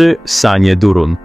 Trzy sanie durun.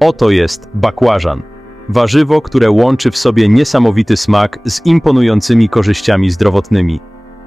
Oto jest bakłażan. Warzywo, które łączy w sobie niesamowity smak z imponującymi korzyściami zdrowotnymi.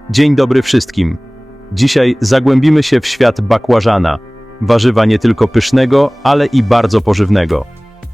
Dzień dobry wszystkim. Dzisiaj zagłębimy się w świat bakłażana, warzywa nie tylko pysznego, ale i bardzo pożywnego.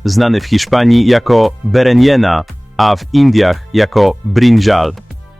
Znany w Hiszpanii jako bereniena, a w Indiach jako brinjal.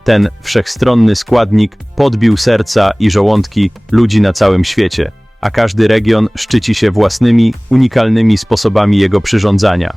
Ten wszechstronny składnik podbił serca i żołądki ludzi na całym świecie, a każdy region szczyci się własnymi, unikalnymi sposobami jego przyrządzania.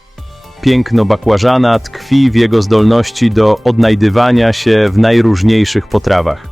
Piękno bakłażana tkwi w jego zdolności do odnajdywania się w najróżniejszych potrawach.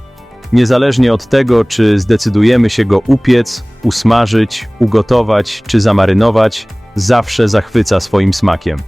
Niezależnie od tego, czy zdecydujemy się go upiec, usmażyć, ugotować czy zamarynować, zawsze zachwyca swoim smakiem.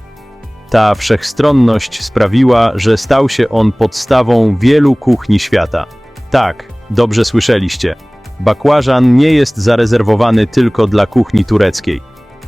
Ta wszechstronność sprawiła, że stał się on podstawą wielu kuchni świata. Tak, dobrze słyszeliście. Bakłażan nie jest zarezerwowany tylko dla kuchni tureckiej.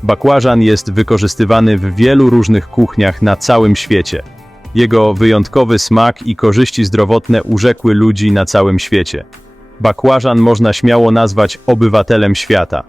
Bakłażan jest wykorzystywany w wielu różnych kuchniach na całym świecie. Jego wyjątkowy smak i korzyści zdrowotne urzekły ludzi na całym świecie. Bakłażan można śmiało nazwać obywatelem świata.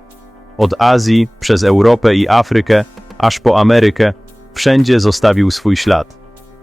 Od Azji, przez Europę i Afrykę, aż po Amerykę, wszędzie zostawił swój ślad.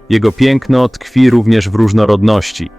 Jego piękno tkwi również w różnorodności.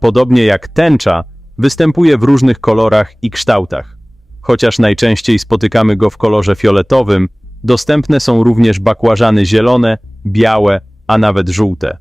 Podobnie jak tęcza, występuje w różnych kolorach i kształtach. Chociaż najczęściej spotykamy go w kolorze fioletowym, dostępne są również bakłażany zielone, białe, a nawet żółte.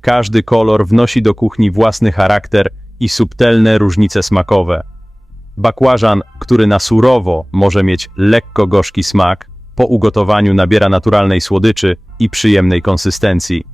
Każdy kolor wnosi do kuchni własny charakter i subtelne różnice smakowe. Bakłażan, który na surowo może mieć lekko gorzki smak, po ugotowaniu nabiera naturalnej słodyczy i przyjemnej konsystencji.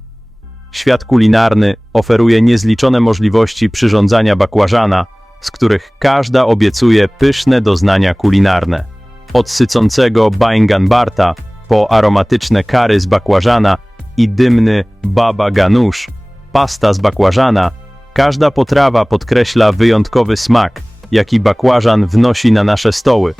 Świat kulinarny oferuje niezliczone możliwości przyrządzania bakłażana, z których każda obiecuje pyszne doznania kulinarne. Od sycącego baingan barta po aromatyczne kary z bakłażana i dymny baba ganusz, pasta z bakłażana, każda potrawa podkreśla wyjątkowy smak, jaki bakłażan wnosi na nasze stoły.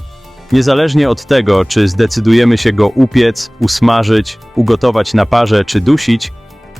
Niezależnie od tego, czy zdecydujemy się go upiec, usmażyć, ugotować na parze czy dusić,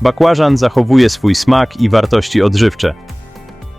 bakłażan zachowuje swój smak i wartości odżywcze.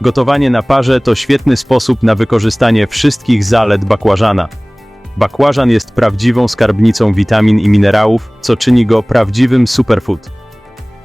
Gotowanie na parze to świetny sposób na wykorzystanie wszystkich zalet bakłażana. Bakłażan jest prawdziwą skarbnicą witamin i minerałów, co czyni go prawdziwym superfood.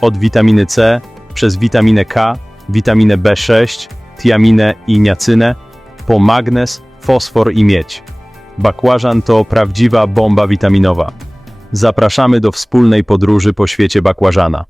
Od witaminy C, przez witaminę K, witaminę B6, tiaminę i niacynę, po magnez, fosfor i miedź. Bakłażan to prawdziwa bomba witaminowa. Zapraszamy do wspólnej podróży po świecie bakłażana.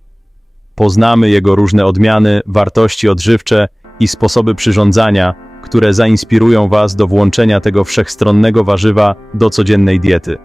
Poznamy jego różne odmiany, wartości odżywcze i sposoby przyrządzania, które zainspirują Was do włączenia tego wszechstronnego warzywa do codziennej diety.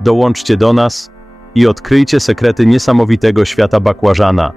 Dołączcie do nas i odkryjcie sekrety niesamowitego świata bakłażana,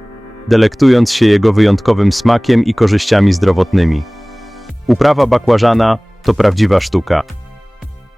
delektując się jego wyjątkowym smakiem i korzyściami zdrowotnymi. Uprawa bakłażana to prawdziwa sztuka.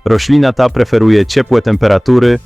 Roślina ta preferuje ciepłe temperatury,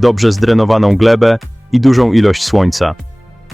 dobrze zdrenowaną glebę i dużą ilość słońca.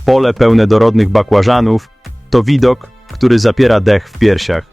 Pole pełne dorodnych bakłażanów to widok, który zapiera dech w piersiach.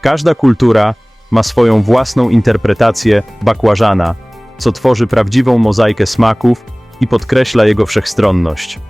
Każda kultura ma swoją własną interpretację bakłażana, co tworzy prawdziwą mozaikę smaków i podkreśla jego wszechstronność.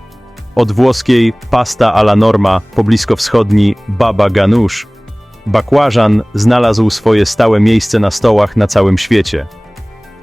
Od włoskiej pasta alla norma po bliskowschodni baba ganoush, bakłażan znalazł swoje stałe miejsce na stołach na całym świecie.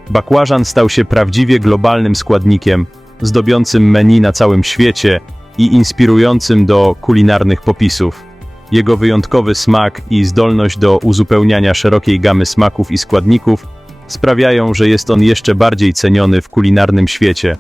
Bakłażan stał się prawdziwie globalnym składnikiem, zdobiącym menu na całym świecie i inspirującym do kulinarnych popisów. Jego wyjątkowy smak i zdolność do uzupełniania szerokiej gamy smaków i składników sprawiają, że jest on jeszcze bardziej ceniony w kulinarnym świecie.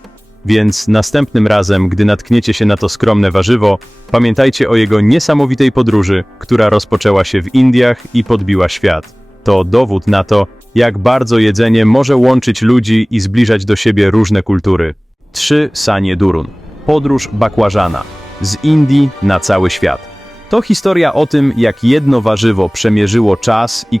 Więc następnym razem, gdy natkniecie się na to skromne warzywo, pamiętajcie o jego niesamowitej podróży, która rozpoczęła się w Indiach i podbiła świat. To dowód na to, jak bardzo jedzenie może łączyć ludzi i zbliżać do siebie różne kultury. 3. Sanie Durun. Podróż bakłażana. Z Indii na cały świat. To historia o tym, jak jedno warzywo przemierzyło czas i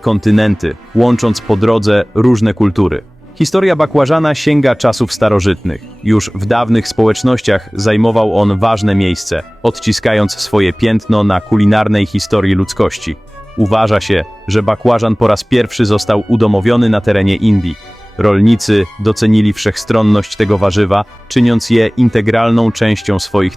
kontynenty, łącząc po drodze różne kultury. Historia bakłażana sięga czasów starożytnych. Już w dawnych społecznościach zajmował on ważne miejsce, odciskając swoje piętno na kulinarnej historii ludzkości. Uważa się, że bakłażan po raz pierwszy został udomowiony na terenie Indii. Rolnicy docenili wszechstronność tego warzywa, czyniąc je integralną częścią swoich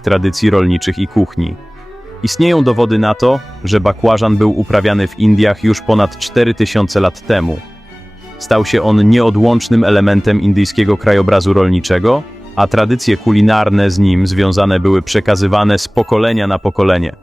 tradycji rolniczych i kuchni. Istnieją dowody na to, że bakłażan był uprawiany w Indiach już ponad 4000 lat temu. Stał się on nieodłącznym elementem indyjskiego krajobrazu rolniczego, a tradycje kulinarne z nim związane były przekazywane z pokolenia na pokolenie.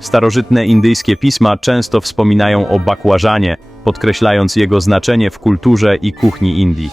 Starożytne indyjskie pisma często wspominają o bakłażanie, podkreślając jego znaczenie w kulturze i kuchni Indii.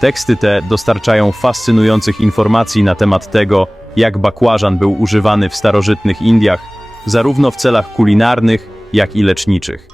Teksty te dostarczają fascynujących informacji na temat tego, jak bakłażan był używany w starożytnych Indiach, zarówno w celach kulinarnych, jak i leczniczych.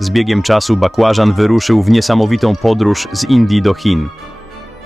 Z biegiem czasu bakłażan wyruszył w niesamowitą podróż z Indii do Chin.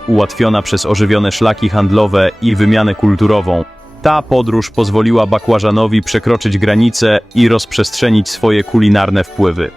Ułatwiona przez ożywione szlaki handlowe i wymianę kulturową, ta podróż pozwoliła bakłażanowi przekroczyć granice i rozprzestrzenić swoje kulinarne wpływy.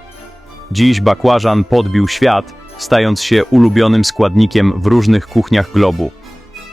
Dziś bakłażan podbił świat, stając się ulubionym składnikiem w różnych kuchniach globu.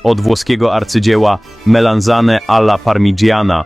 Od włoskiego arcydzieła melanzane alla parmigiana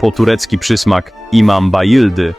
po turecki przysmak imam bayildy,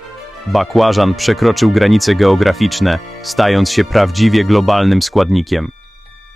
bakłażan przekroczył granice geograficzne, stając się prawdziwie globalnym składnikiem.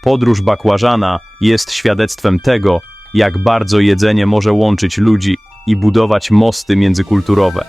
Podróż bakłażana jest świadectwem tego, jak bardzo jedzenie może łączyć ludzi i budować mosty międzykulturowe.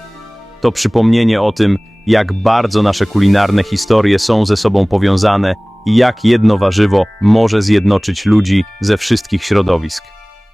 To przypomnienie o tym, jak bardzo nasze kulinarne historie są ze sobą powiązane jak jedno warzywo może zjednoczyć ludzi ze wszystkich środowisk.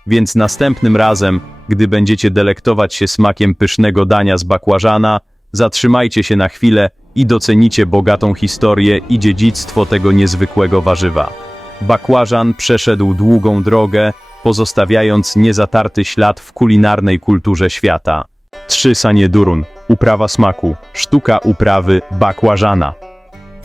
Więc następnym razem, gdy będziecie delektować się smakiem pysznego dania z bakłażana, zatrzymajcie się na chwilę i docenicie bogatą historię i dziedzictwo tego niezwykłego warzywa. Bakłażan przeszedł długą drogę, pozostawiając niezatarty ślad w kulinarnej kulturze świata. 3 Sanie Durun. Uprawa smaku. Sztuka uprawy bakłażana.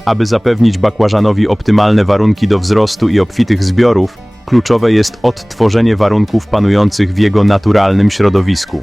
Aby zapewnić bakłażanowi optymalne warunki do wzrostu i obfitych zbiorów, kluczowe jest odtworzenie warunków panujących w jego naturalnym środowisku.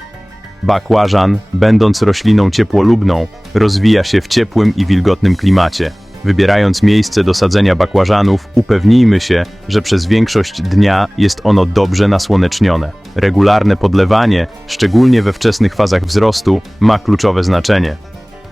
Bakłażan, będąc rośliną ciepłolubną, rozwija się w ciepłym i wilgotnym klimacie. Wybierając miejsce do sadzenia bakłażanów, upewnijmy się, że przez większość dnia jest ono dobrze nasłonecznione. Regularne podlewanie, szczególnie we wczesnych fazach wzrostu, ma kluczowe znaczenie.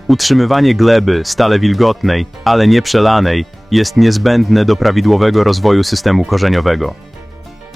Utrzymywanie gleby stale wilgotnej, ale nie przelanej, jest niezbędne do prawidłowego rozwoju systemu korzeniowego.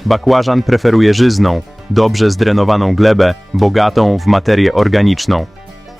Bakłażan preferuje żyzną, dobrze zdrenowaną glebę, bogatą w materię organiczną.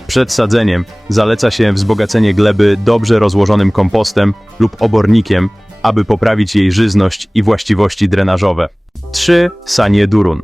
Przed sadzeniem zaleca się wzbogacenie gleby dobrze rozłożonym kompostem lub obornikiem, aby poprawić jej żyzność i właściwości drenażowe. 3. Sanie Durun.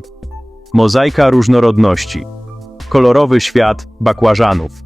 Mozaika różnorodności. Kolorowy świat bakłażanów.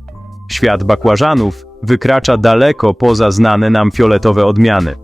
Świat bakłażanów wykracza daleko poza znane nam fioletowe odmiany.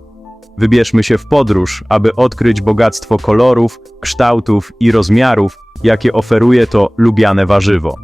Wybierzmy się w podróż, aby odkryć bogactwo kolorów, kształtów i rozmiarów, jakie oferuje to lubiane warzywo.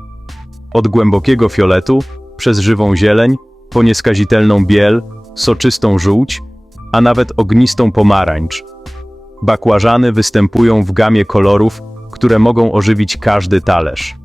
Od głębokiego fioletu, przez żywą zieleń, po nieskazitelną biel, soczystą żółć, a nawet ognistą pomarańcz. Bakłażany występują w gamie kolorów, które mogą ożywić każdy talerz.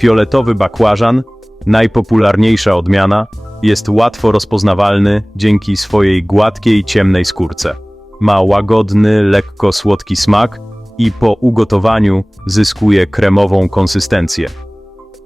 Fioletowy bakłażan, najpopularniejsza odmiana, jest łatwo rozpoznawalny dzięki swojej gładkiej, ciemnej skórce. Ma łagodny, lekko słodki smak i po ugotowaniu zyskuje kremową konsystencję.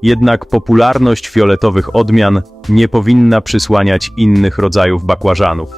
Jednak popularność fioletowych odmian nie powinna przysłaniać innych rodzajów bakłażanów.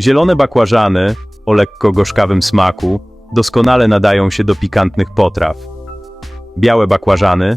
Zielone bakłażany, o lekko gorzkawym smaku, doskonale nadają się do pikantnych potraw. Białe bakłażany,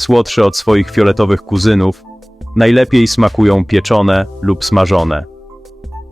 słodsze od swoich fioletowych kuzynów, najlepiej smakują pieczone lub smażone.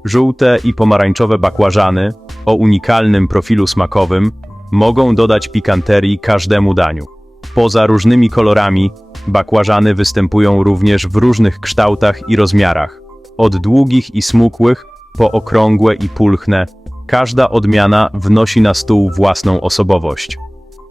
Żółte i pomarańczowe bakłażany, o unikalnym profilu smakowym, mogą dodać pikanterii każdemu daniu. Poza różnymi kolorami, bakłażany występują również w różnych kształtach i rozmiarach. Od długich i smukłych, po okrągłe i pulchne, każda odmiana wnosi na stół własną osobowość.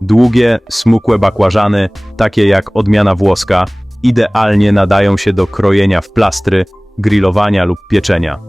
Długie, smukłe bakłażany, takie jak odmiana włoska, idealnie nadają się do krojenia w plastry, grillowania lub pieczenia.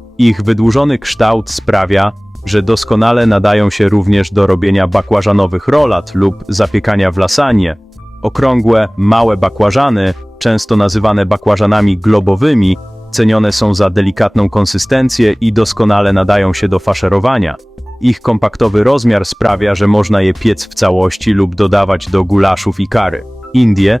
Ich wydłużony kształt sprawia, że doskonale nadają się również do robienia bakłażanowych rolat lub zapiekania w lasagne. Okrągłe, małe bakłażany, często nazywane bakłażanami globowymi, cenione są za delikatną konsystencję i doskonale nadają się do faszerowania. Ich kompaktowy rozmiar sprawia, że można je piec w całości lub dodawać do gulaszów i kary. Indie,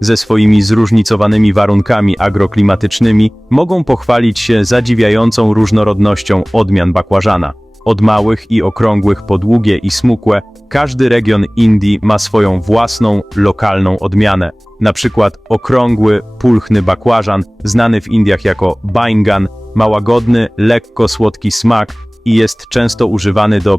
ze swoimi zróżnicowanymi warunkami agroklimatycznymi, mogą pochwalić się zadziwiającą różnorodnością odmian bakłażana. Od małych i okrągłych po długie i smukłe, każdy region Indii ma swoją własną, lokalną odmianę. Na przykład okrągły, pulchny bakłażan, znany w Indiach jako baingan, ma łagodny, lekko słodki smak i jest często używany do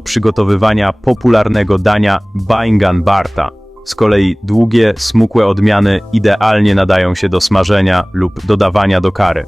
przygotowywania popularnego dania Baingan Barta. Z kolei długie, smukłe odmiany idealnie nadają się do smażenia lub dodawania do kary.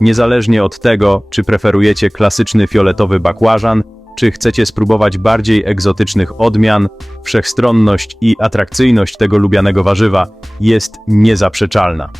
Niezależnie od tego, czy preferujecie klasyczny fioletowy bakłażan, czy chcecie spróbować bardziej egzotycznych odmian, wszechstronność i atrakcyjność tego lubianego warzywa jest niezaprzeczalna.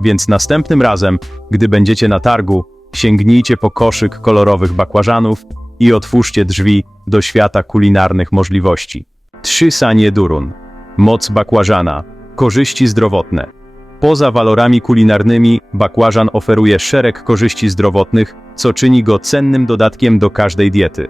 Więc następnym razem, gdy będziecie na targu, sięgnijcie po koszyk kolorowych bakłażanów i otwórzcie drzwi do świata kulinarnych możliwości. Trzy sanie durun. Moc bakłażana. Korzyści zdrowotne. Poza walorami kulinarnymi, bakłażan oferuje szereg korzyści zdrowotnych, co czyni go cennym dodatkiem do każdej diety.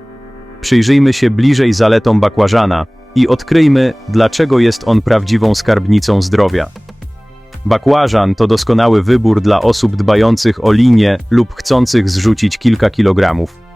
Przyjrzyjmy się bliżej zaletom bakłażana i odkryjmy, dlaczego jest on prawdziwą skarbnicą zdrowia. Bakłażan to doskonały wybór dla osób dbających o linię lub chcących zrzucić kilka kilogramów.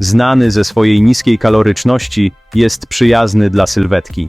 Znany ze swojej niskiej kaloryczności, jest przyjazny dla sylwetki.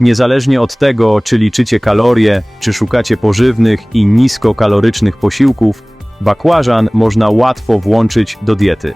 Niezależnie od tego, czy liczycie kalorie, czy szukacie pożywnych i niskokalorycznych posiłków, bakłażan można łatwo włączyć do diety.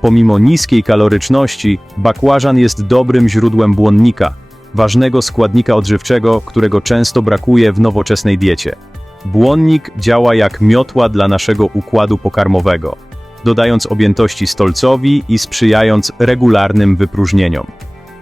Pomimo niskiej kaloryczności, bakłażan jest dobrym źródłem błonnika, ważnego składnika odżywczego, którego często brakuje w nowoczesnej diecie. Błonnik działa jak miotła dla naszego układu pokarmowego, dodając objętości stolcowi i sprzyjając regularnym wypróżnieniom.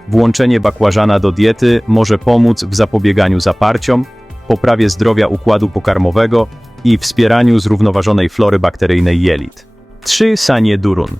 Włączenie bakłażana do diety może pomóc w zapobieganiu zaparciom, poprawie zdrowia układu pokarmowego i wspieraniu zrównoważonej flory bakteryjnej jelit. 3 sanie durun.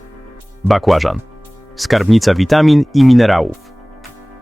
Bakłażan. Skarbnica witamin i minerałów.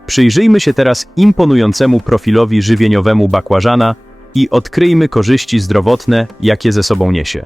Przyjrzyjmy się teraz imponującemu profilowi żywieniowemu bakłażana i odkryjmy korzyści zdrowotne, jakie ze sobą niesie.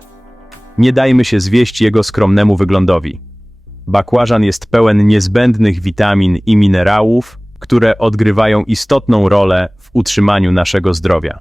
Nie dajmy się zwieść jego skromnemu wyglądowi. Bakłażan jest pełen niezbędnych witamin i minerałów, które odgrywają istotną rolę w utrzymaniu naszego zdrowia.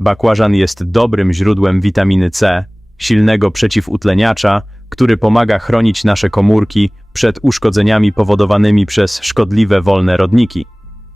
Bakłażan jest dobrym źródłem witaminy C, silnego przeciwutleniacza, który pomaga chronić nasze komórki przed uszkodzeniami powodowanymi przez szkodliwe wolne rodniki.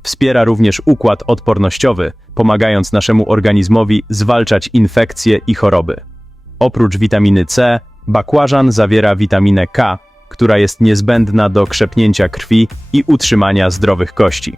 Wspiera również układ odpornościowy, pomagając naszemu organizmowi zwalczać infekcje i choroby. Oprócz witaminy C, bakłażan zawiera witaminę K, która jest niezbędna do krzepnięcia krwi i utrzymania zdrowych kości.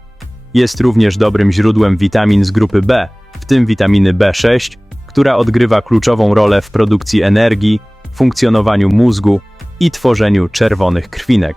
Jest również dobrym źródłem witamin z grupy B, w tym witaminy B6, która odgrywa kluczową rolę w produkcji energii, funkcjonowaniu mózgu i tworzeniu czerwonych krwinek.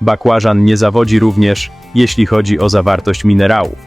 Bakłażan nie zawodzi również, jeśli chodzi o zawartość minerałów.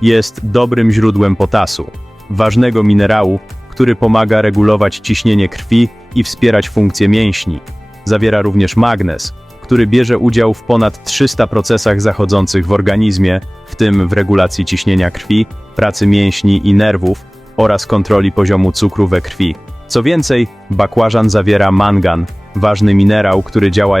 Jest dobrym źródłem potasu, ważnego minerału, który pomaga regulować ciśnienie krwi i wspierać funkcję mięśni. Zawiera również magnez, który bierze udział w ponad 300 procesach zachodzących w organizmie, w tym w regulacji ciśnienia krwi, pracy mięśni i nerwów oraz kontroli poziomu cukru we krwi. Co więcej, bakłażan zawiera mangan, ważny minerał, który działa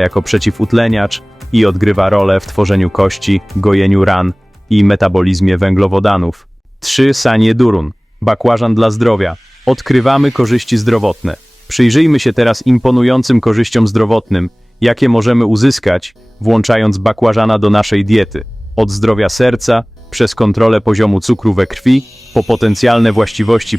jako przeciwutleniacz i odgrywa rolę w tworzeniu kości, gojeniu ran i metabolizmie węglowodanów. 3 sanie durun. Bakłażan dla zdrowia. Odkrywamy korzyści zdrowotne. Przyjrzyjmy się teraz imponującym korzyściom zdrowotnym, jakie możemy uzyskać, włączając bakłażana do naszej diety. Od zdrowia serca, przez kontrolę poziomu cukru we krwi, po potencjalne właściwości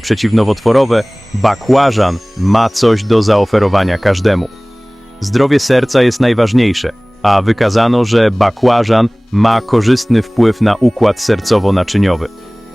przeciwnowotworowe, bakłażan ma coś do zaoferowania każdemu. Zdrowie serca jest najważniejsze, a wykazano, że bakłażan ma korzystny wpływ na układ sercowo-naczyniowy.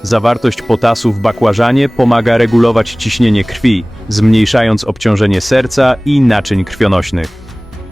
Zawartość potasu w bakłażanie pomaga regulować ciśnienie krwi, zmniejszając obciążenie serca i naczyń krwionośnych.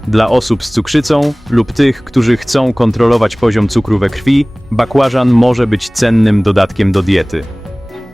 Dla osób z cukrzycą lub tych, którzy chcą kontrolować poziom cukru we krwi, bakłażan może być cennym dodatkiem do diety.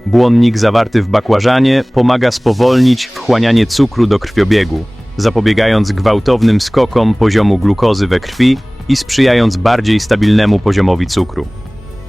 Błonnik zawarty w bakłażanie pomaga spowolnić wchłanianie cukru do krwiobiegu, zapobiegając gwałtownym skokom poziomu glukozy we krwi i sprzyjając bardziej stabilnemu poziomowi cukru.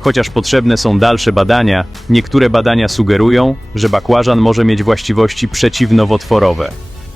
Chociaż potrzebne są dalsze badania, niektóre badania sugerują, że bakłażan może mieć właściwości przeciwnowotworowe.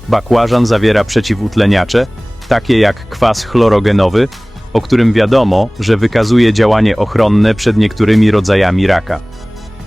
Bakłażan zawiera przeciwutleniacze, takie jak kwas chlorogenowy, o którym wiadomo, że wykazuje działanie ochronne przed niektórymi rodzajami raka.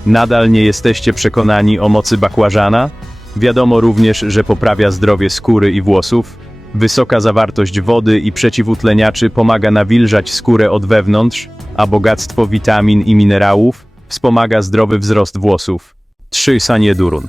Nadal nie jesteście przekonani o mocy bakłażana? Wiadomo również, że poprawia zdrowie skóry i włosów. Wysoka zawartość wody i przeciwutleniaczy pomaga nawilżać skórę od wewnątrz, a bogactwo witamin i minerałów wspomaga zdrowy wzrost włosów. 3 sanie durun.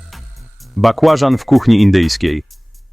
Bakłażan w kuchni indyjskiej.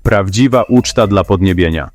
Prawdziwa uczta dla podniebienia.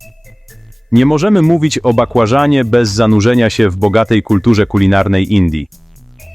Nie możemy mówić o bakłażanie bez zanurzenia się w bogatej kulturze kulinarnej Indii.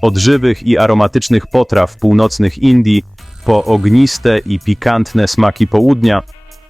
Od żywych i aromatycznych potraw północnych Indii po ogniste i pikantne smaki południa,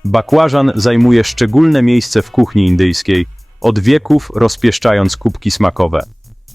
bakłażan zajmuje szczególne miejsce w kuchni indyjskiej, od wieków rozpieszczając kubki smakowe.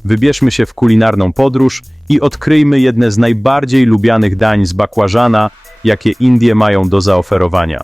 Wybierzmy się w kulinarną podróż i odkryjmy jedne z najbardziej lubianych dań z bakłażana, jakie Indie mają do zaoferowania.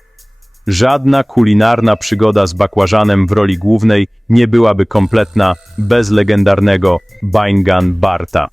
Żadna kulinarna przygoda z bakłażanem w roli głównej nie byłaby kompletna bez legendarnego Baingan Barta.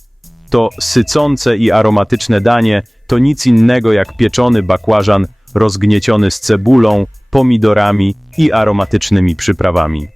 To sycące i aromatyczne danie to nic innego jak pieczony bakłażan rozgnieciony z cebulą, pomidorami i aromatycznymi przyprawami.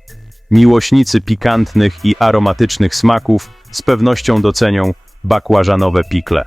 Miłośnicy pikantnych i aromatycznych smaków z pewnością docenią bakłażanowe pikle.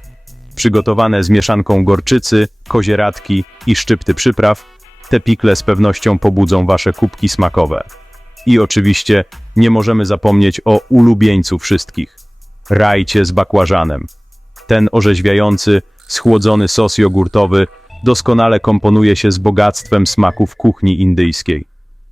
Przygotowane z mieszanką gorczycy, kozieradki i szczypty przypraw, te pikle z pewnością pobudzą wasze kubki smakowe. I oczywiście nie możemy zapomnieć o ulubieńcu wszystkich. Rajcie z bakłażanem. Ten orzeźwiający, schłodzony sos jogurtowy doskonale komponuje się z bogactwem smaków kuchni indyjskiej.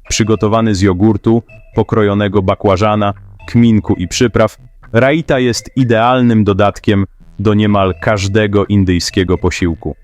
Przygotowany z jogurtu, pokrojonego bakłażana, kminku i przypraw, raita jest idealnym dodatkiem do niemal każdego indyjskiego posiłku.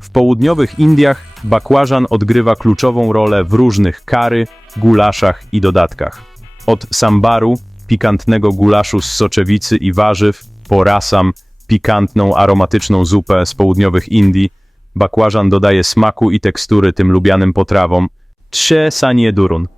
W południowych Indiach bakłażan odgrywa kluczową rolę w różnych kary, gulaszach i dodatkach. Od sambaru, pikantnego gulaszu z soczewicy i warzyw, po rasam, pikantną, aromatyczną zupę z południowych Indii, bakłażan dodaje smaku i tekstury tym lubianym potrawom. Trze sanie durun.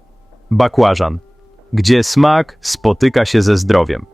Bakłażan, gdzie smak spotyka się ze zdrowiem.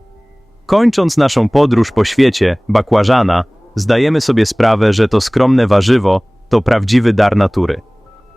Kończąc naszą podróż po świecie bakłażana, zdajemy sobie sprawę, że to skromne warzywo to prawdziwy dar natury.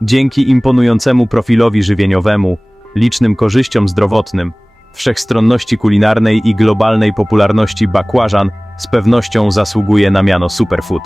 Dzięki imponującemu profilowi żywieniowemu, licznym korzyściom zdrowotnym, wszechstronności kulinarnej i globalnej popularności bakłażan z pewnością zasługuje na miano superfood.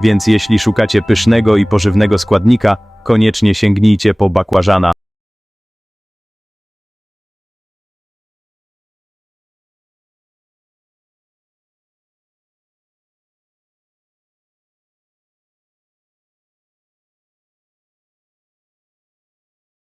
Więc jeśli szukacie pysznego i pożywnego składnika, koniecznie sięgnijcie po bakłażana.